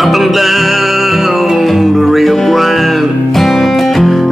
up and down the Rio Grande,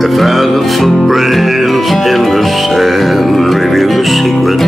a thousand footprints in the sand reveal the secret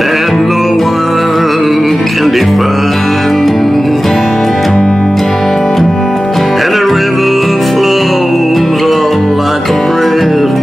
that no one can define. And the river flows all like a breath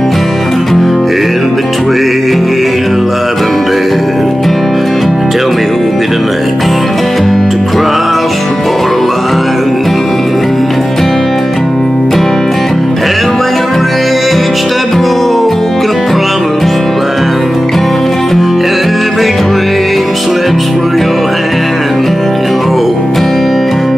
in between life and death. Tell me who will be the next.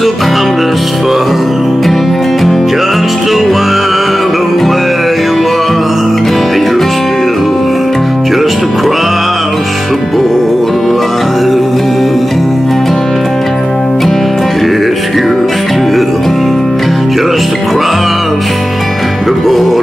have come this far Just to wonder where you are And you're still just across the borderline. Yes, you're still just across the borderline